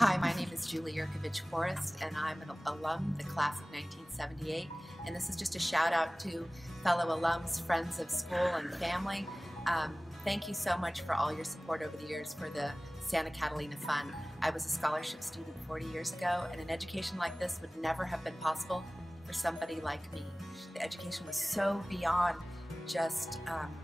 Hi, my name is Julie Yurkovich Forrest, and I'm an alum, the class of 1978. And this is just a shout out to fellow alums, friends of school, and family. Um, thank you so much for all your support over the years for the Santa Catalina Fund. I was a scholarship student 40 years ago, and an education like this would never have been possible for somebody like me. The education was so beyond just um,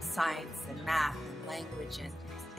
science and math and language and,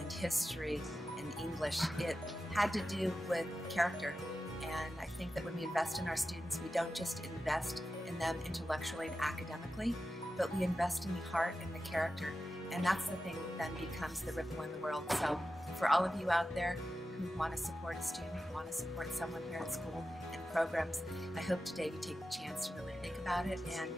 and history and English. It had to do with character. And I think that when we invest in our students, we don't just invest in them intellectually and academically, but we invest in the heart and the character. And that's the thing that then becomes the ripple in the world. So for all of you out there who want to support a student, who want to support someone here at school and programs, I hope today you take the chance to really think about it and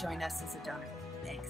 join us as a donor. Thanks.